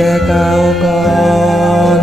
แต่เก่าก่อน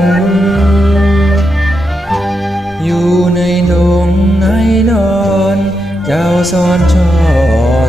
อยู่ในดงในนอน เจ้าสอนช่อ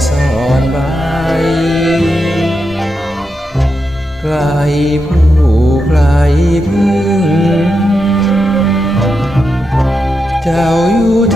สอนใบไกลผู้ไกลพึ่ง เจ้าอยู่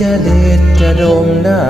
จะเด็ดจะดมได้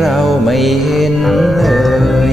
เราไม่เห็นเลย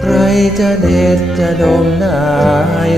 ใครจะเด็ดจะดมได้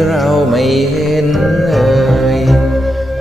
เราไม่เห็นเลย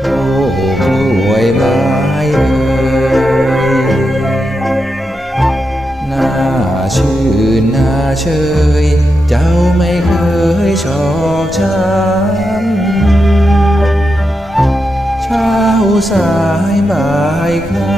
โอ้กล้วยไม้เอ่ยน่าชื่นน่าเชย เจ้าไม่เคยชอกช้ำ สายบ่ายค่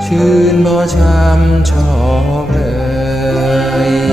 ำชื่นบ่ช้ำชอกเลย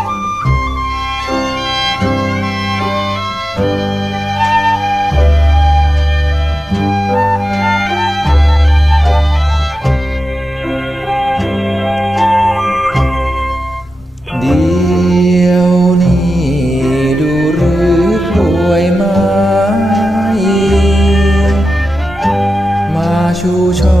ชูช่อ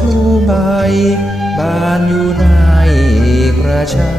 ชูใบ บานอยู่ในกระเช้า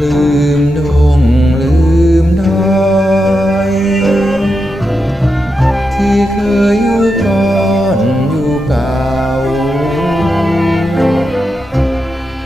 ลืมดงลืมดอย ที่เคยอยู่ก่อนอยู่เก่า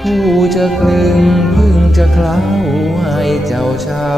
ผู้จะคลึงพึ่งจะเคล้าให้เจ้าเช้า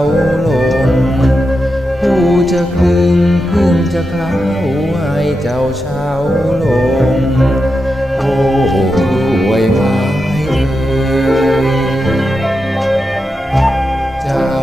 ลง คลึงเพิ่งจะกล่าวให้เจ้าชาวลง โอ้กล้วยมาเอ่ยเจ้า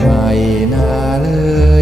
ไม่น่าเล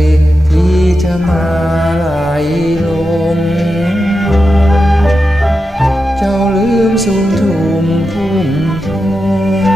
ย ที่จะมาไหลลง เจ้าลืมสุนทุมทุ่มทอง